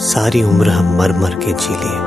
सारी उम्र हम मर मर के जी लिए।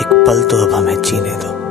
एक पल तो अब हमें जीने दो।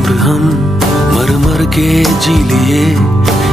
उम्र हम मर मर के जी लिए।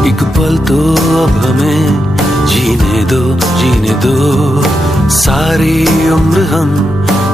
एक पल तो अब हमें जीने दो जीने दो। सारी उम्र हम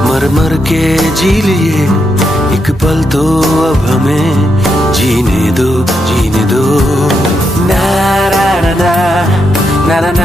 मर मर के जी लिए। एक पल तो अब हमें जीने दो जीने दो। ना ना ना ना ना ना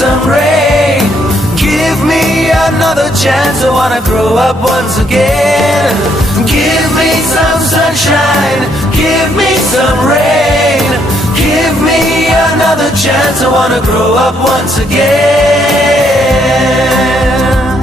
some rain Give me another chance, I wanna grow up once again Give me some sunshine, give me some rain Give me another chance, I wanna grow up once again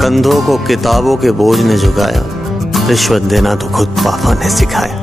कंधों को किताबों के बोझ ने झुकाया रिश्वत देना तो खुद पापा ने सिखाया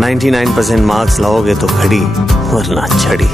99% मार्क्स लाओगे तो घड़ी वरना छड़ी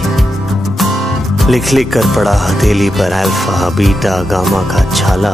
लिख लिख कर पड़ा हथेली पर अल्फ़ा बीटा गामा का छाला।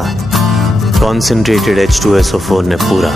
Concentrated H two S O four ने पूरा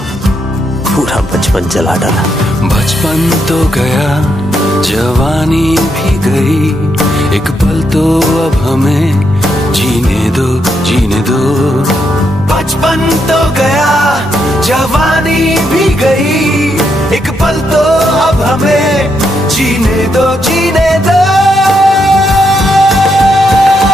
पूरा बचपन जला डाला। बचपन तो गया जवानी भी गई। एक पल तो अब हमें जीने दो जीने दो। बचपन तो गया जवानी भी गई। एक पल तो अब हमें जीने दो जीने दो